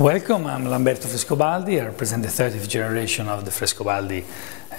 Welcome, I'm Lamberto Frescobaldi. I represent the 30th generation of the Frescobaldi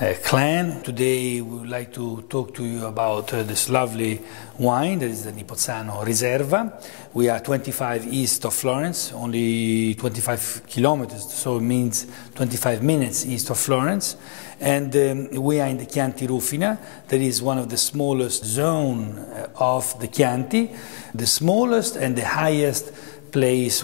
uh, clan. Today we would like to talk to you about uh, this lovely wine that is the Nipozzano Riserva. We are 25 east of Florence, only 25 kilometers, so it means 25 minutes east of Florence. And um, we are in the Chianti Rufina, that is one of the smallest zone uh, of the Chianti, the smallest and the highest place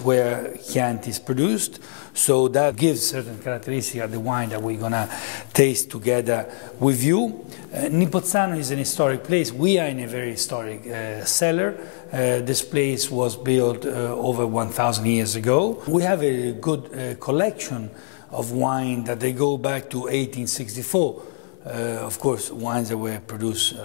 where Chianti is produced. So that gives certain characteristics of the wine that we're gonna taste together with you. Uh, Nipozzano is an historic place. We are in a very historic uh, cellar. Uh, this place was built uh, over 1,000 years ago. We have a good uh, collection of wine that they go back to 1864. Uh, of course, wines that were produced a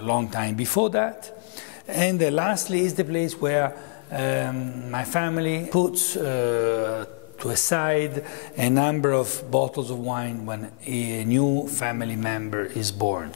long time before that. And lastly is the place where um, my family puts uh, to aside a number of bottles of wine when a new family member is born.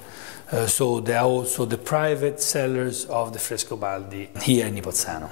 Uh, so they are also the private cellars of the Frescobaldi here in Nipozzano.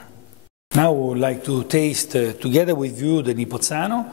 Now we would like to taste uh, together with you the Nipozzano.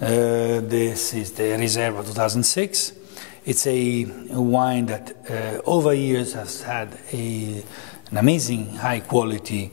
Uh, this is the Riserva 2006. It's a, wine that uh, over years has had a, an amazing high quality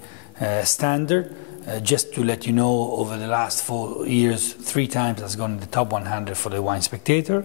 standard. Uh, just to let you know, over the last four years, three times has gone in the top 100 for the Wine Spectator.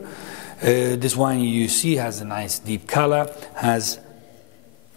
Uh, this wine you see has a nice deep color, has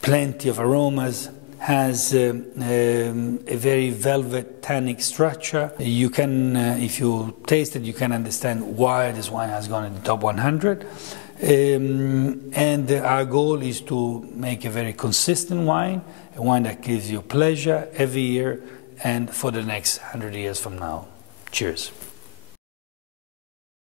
plenty of aromas, has um, um, a very velvet tannic structure. You can, uh, if you taste it, you can understand why this wine has gone in the top 100. Um, and our goal is to make a very consistent wine, a wine that gives you pleasure every year and for the next 100 years from now. Cheers.